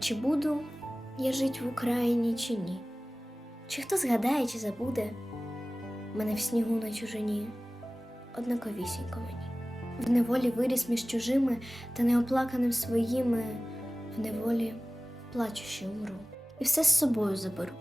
чи буду я жить в Україні, чи ні? Чи хто згадає, чи забуде мене в снігу на чужині, однаковісінько мені. В неволі виріс між чужими та неоплаканим своїми, в неволі плачучи умру. І все з собою заберу.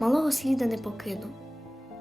Малого сліда не покину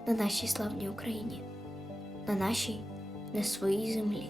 на нашій славній Україні, на нашій не своїй землі.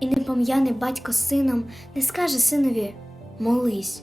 І не пом'яне батько сином, не скаже синові молись,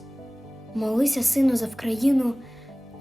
молися, сину, за Вкраїну,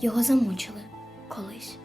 його замучили колись.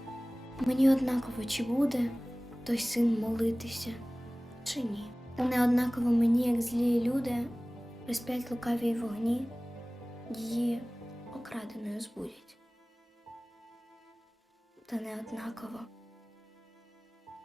Мені однаково, чи буде той син молитися, чи ні. Не однаково мені, як злі люди, приспять лукаві вогні, її окраденою збудять. Та не однаково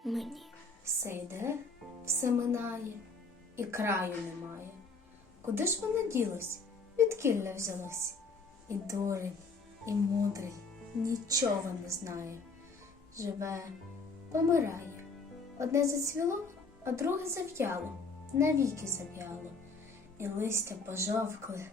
мені. Все йде, все минає, і краю немає. Куди ж воно ділось? Відкілля взялось? І дурень, і мудрий нічого не знає. Живе, помирає. Одне зацвіло, а друге зав'яло, навіки зав'яло. І листя пожовкли,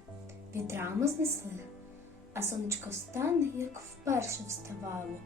вітрами знесли, а сонечко встане, як вперше вставало,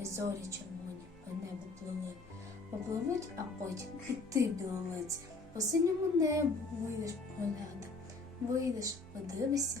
і зорі червоні по небу плили. Попливуть, а потім і ти білолиці. По синьому небу вийдеш погляда, вийдеш, подивишся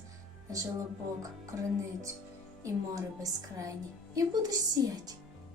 желобок, криницю і море безкрайнє, і будеш сіяти,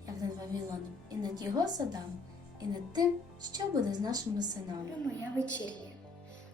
як над Вавилоном, і над його садами, і над тим, що буде з нашими синами. Моя вечірня,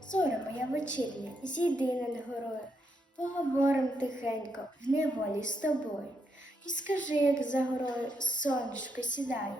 зоря моя вечірня, зійди над горою, поговорим тихенько в неволі з тобою. І скажи, як за горою сонечко сідає,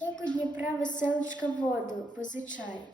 як у Дніпра веселочка воду позичає,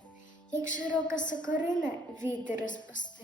як широка сокорина вітер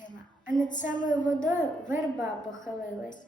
розпустила, а над самою водою верба похилилась,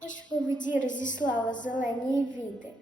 Ось по воді розіслала зелені віти,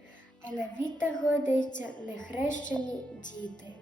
а на вітах годиться нехрещені діти.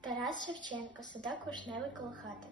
Тарас Шевченко, садок вишневий коло хати.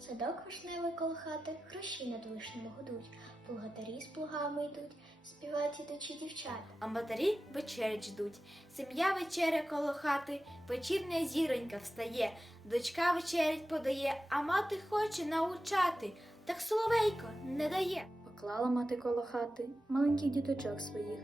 Садок вишневий коло хати, хрущі над вишнями гудуть, плугатарі з плугами йдуть, співають ідучі дівчата. А матері вечерять ждуть. Сім'я вечеря коло хати, вечірня зіронька встає, дочка вечерять подає, а мати хоче научати, так соловейко не дає. Поклала мати коло хати маленьких діточок своїх,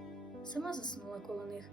сама заснула коло них.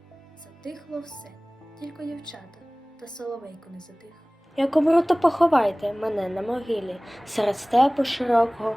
Затихло все, тільки дівчата, та соловейко не затих. Як умру, то поховайте мене на могилі, серед степу широкого,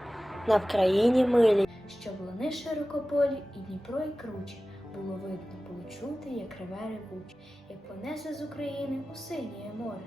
на Вкраїні милі. Щоб лани широкополі і Дніпро і кручі, було видно, було чути, як реве ревуче, як понесе з України у синє море,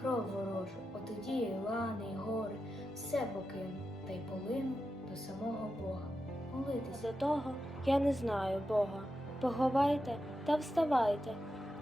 кров ворожу, отоді і лани, і гори, все покину, та й полину до самого Бога. Молитись до того я не знаю Бога. Поховайте та вставайте,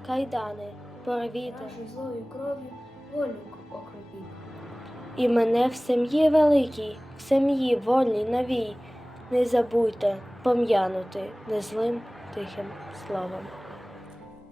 кайдани, порвіте, злою кров'ю волю окропіть. І мене в сім'ї великій, в сім'ї вольній новій, не забудьте пом'янути незлим тихим словом.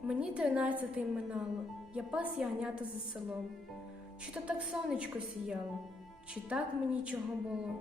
Мені тринадцятий минало, я пас ягнята за селом. Чи то так сонечко сіяло, чи так мені чого було?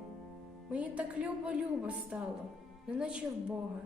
Мені так любо-любо стало, неначе в Бога.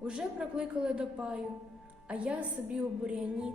Уже прокликали до паю, а я собі у бур'яні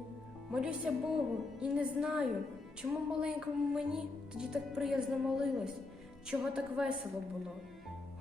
молюся Богу і не знаю, чому маленькому мені тоді так приязно молилось, чого так весело було.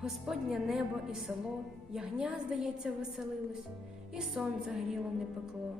Господнє небо і село, ягня, здається, веселилось, і сонце гріло не пекло.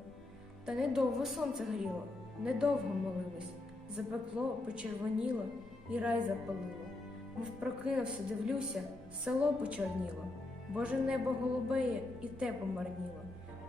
Та недовго сонце гріло, недовго молилось, запекло, почервоніло і рай запалило. Мов прокинувся, дивлюся, село почорніло, Боже небо голубеє і те помарніло.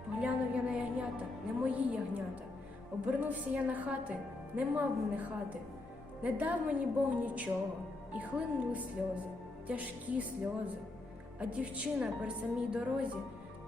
Поглянув я на ягнята, не мої ягнята. Обернувся я на хати, не мав мене хати. Не дав мені Бог нічого, і хлинули сльози, тяжкі сльози. А дівчина при самій дорозі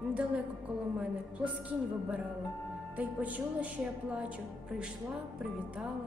недалеко коло мене плоскінь вибирала, та й почула, що я плачу, прийшла, привітала,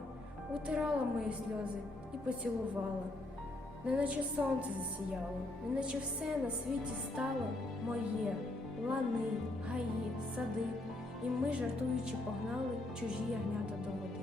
утирала мої сльози і поцілувала. Неначе сонце засіяло, неначе все на світі стало моє, лани, гаї, сади, і ми, жартуючи, погнали чужі ягнята до води.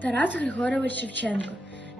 Тарас Григорович Шевченко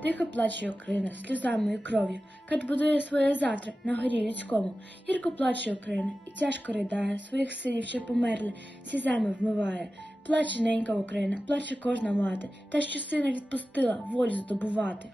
тихо плаче Україна сльозами і кров'ю, кат будує своє завтра на горі людському. Гірко плаче Україна і тяжко ридає, своїх синів, що померли, слізами вмиває. Плаче ненька Україна, плаче кожна мати, та що сина відпустила волю здобувати.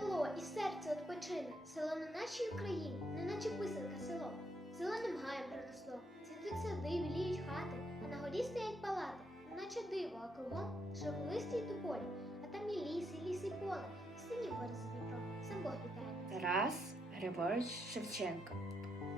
Село і серце відпочине, село на нашій Україні, неначе писанка село. Зеленим гаєм пронесло, цвітуть сади, біліють хати, а на горі стоять палати, наче диво, а кругом шовковисті й тополі, а там і ліс, і ліс, і поле, і сині гори за Дніпром, сам Бог вітає. Тарас Григорович Шевченко.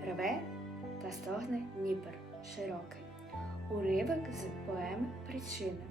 Реве та стогне Дніпр широкий. Уривок з поеми Причина.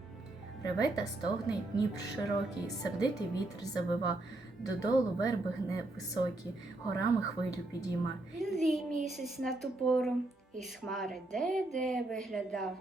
Реве та стогне Дніпр широкий, сердитий вітер завива, додолу верби гне високі, горами хвилю підійма. Він вій місяць на ту пору, із хмари де-де виглядав,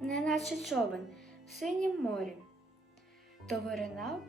неначе човен в синім морі. То виринав,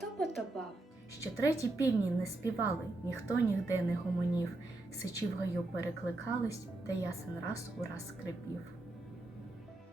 то потопав. Що треті півні не співали, ніхто нігде не гомонів, сичі в гаю перекликались, та ясен раз у раз скрипів.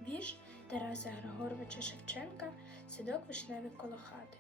Вірш Тараса Григоровича Шевченка Садок вишневий коло хати.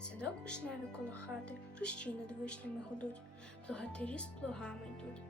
Садок вишневий коло хати, хрущі над вишнями гудуть, плугатирі з плугами йдуть,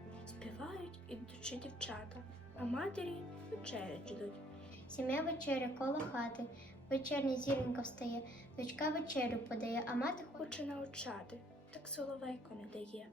ідучи дівчата, а матері вечерять ждуть. Сім'я вечеря коло хати, вечерня зіронька встає, дочка вечерю подає, а мати Хоче научати, так соловейко не дає.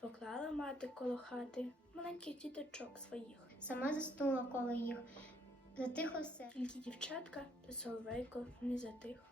Поклала мати коло хати маленьких діточок своїх. сама заснула коло їх. Затихло все. Тільки дівчатка та соловейко не затих.